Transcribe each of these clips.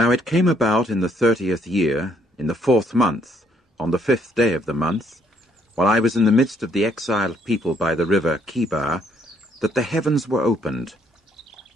Now it came about in the thirtieth year, in the fourth month, on the fifth day of the month, while I was in the midst of the exiled people by the river Chebar, that the heavens were opened,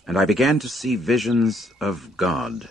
and I began to see visions of God.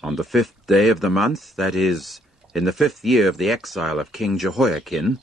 On the fifth day of the month, that is, in the fifth year of the exile of King Jehoiachin,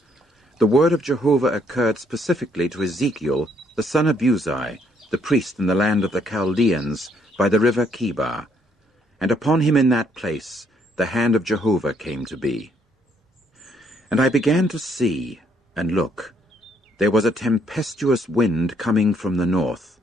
the word of Jehovah occurred specifically to Ezekiel, the son of Buzi, the priest in the land of the Chaldeans, by the river Chebar. And upon him in that place the hand of Jehovah came to be. And I began to see and look. There was a tempestuous wind coming from the north,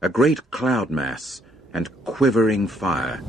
a great cloud mass and quivering fire,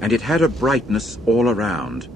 and it had a brightness all around.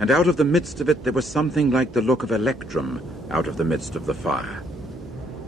And out of the midst of it there was something like the look of electrum out of the midst of the fire.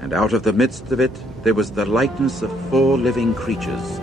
And out of the midst of it there was the likeness of four living creatures,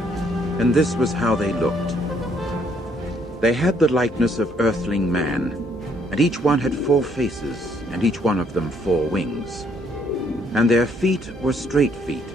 and this was how they looked. They had the likeness of earthling man, and each one had four faces, and each one of them four wings. And their feet were straight feet,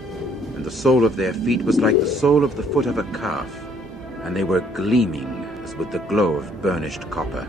and the sole of their feet was like the sole of the foot of a calf, and they were gleaming as with the glow of burnished copper.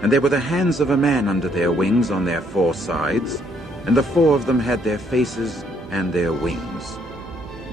And there were the hands of a man under their wings on their four sides, and the four of them had their faces and their wings.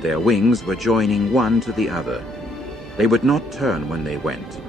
Their wings were joining one to the other. They would not turn when they went.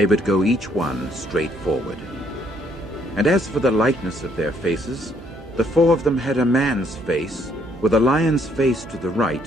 They would go each one straight forward. And as for the likeness of their faces, the four of them had a man's face, with a lion's face to the right,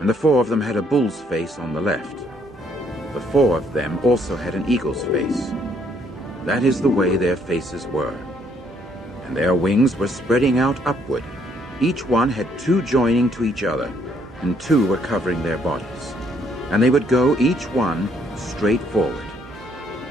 and the four of them had a bull's face on the left. The four of them also had an eagle's face. That is the way their faces were. And their wings were spreading out upward. Each one had two joining to each other, and two were covering their bodies. And they would go, each one, straight forward.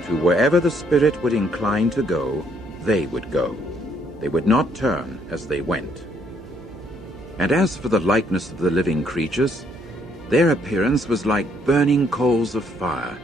To wherever the Spirit would incline to go, they would go. They would not turn as they went. And as for the likeness of the living creatures, their appearance was like burning coals of fire.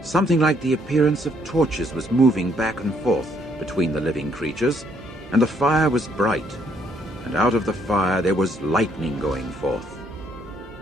Something like the appearance of torches was moving back and forth between the living creatures, and the fire was bright, and out of the fire there was lightning going forth.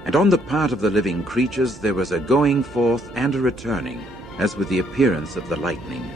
And on the part of the living creatures there was a going forth and a returning, as with the appearance of the lightning.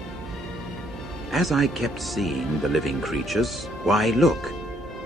As I kept seeing the living creatures, why, look,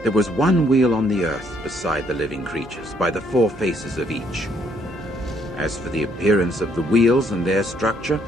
there was one wheel on the earth beside the living creatures, by the four faces of each. As for the appearance of the wheels and their structure,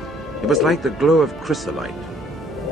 it was like the glow of chrysolite,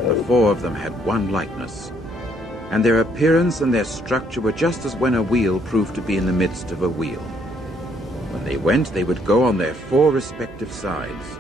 the four of them had one likeness. And their appearance and their structure were just as when a wheel proved to be in the midst of a wheel. When they went, they would go on their four respective sides.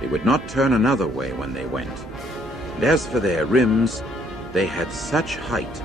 They would not turn another way when they went. And as for their rims, they had such height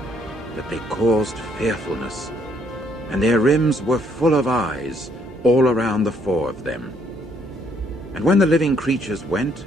that they caused fearfulness. And their rims were full of eyes all around the four of them. And when the living creatures went,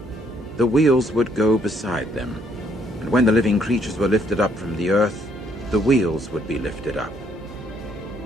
the wheels would go beside them. And when the living creatures were lifted up from the earth, the wheels would be lifted up.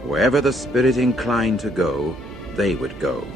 Wherever the Spirit inclined to go, they would go,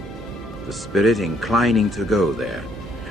the Spirit inclining to go there.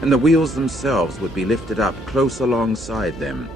And the wheels themselves would be lifted up close alongside them,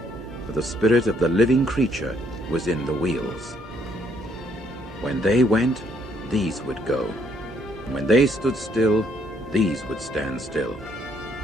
for the Spirit of the living creature was in the wheels. When they went, these would go. When they stood still, these would stand still.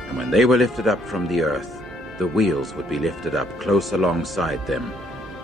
And when they were lifted up from the earth, the wheels would be lifted up close alongside them,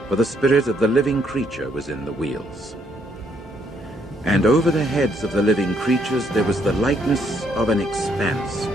for the spirit of the living creature was in the wheels. And over the heads of the living creatures there was the likeness of an expanse,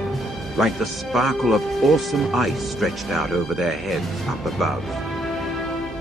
like the sparkle of awesome ice stretched out over their heads up above.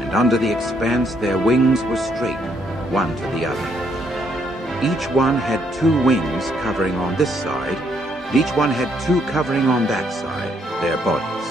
And under the expanse their wings were straight, one to the other. Each one had two wings covering on this side, and each one had two covering on that side, their bodies.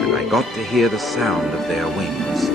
And I got to hear the sound of their wings,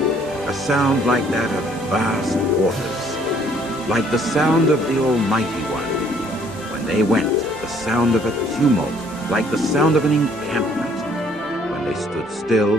a sound like that of vast waters, like the sound of the Almighty One. When they went, the sound of a tumult, like the sound of an encampment. When they stood still,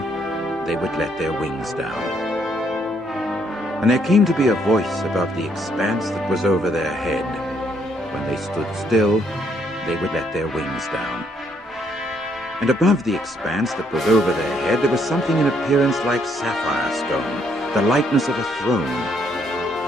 they would let their wings down. And there came to be a voice above the expanse that was over their head. When they stood still, they would let their wings down. And above the expanse that was over their head, there was something in appearance like sapphire stone, the likeness of a throne.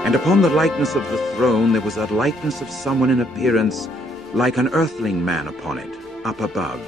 And upon the likeness of the throne there was a likeness of someone in appearance like an earthling man upon it, up above.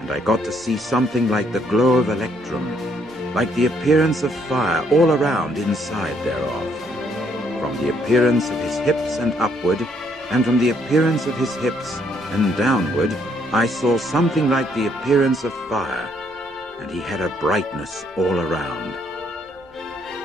And I got to see something like the glow of electrum, like the appearance of fire all around inside thereof. From the appearance of his hips and upward, and from the appearance of his hips and downward, I saw something like the appearance of fire, and he had a brightness all around.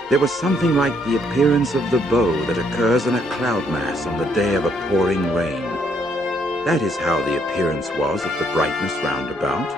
There was something like the appearance of the bow that occurs in a cloud mass on the day of a pouring rain. That is how the appearance was of the brightness round about.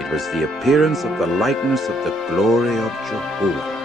It was the appearance of the likeness of the glory of Jehovah.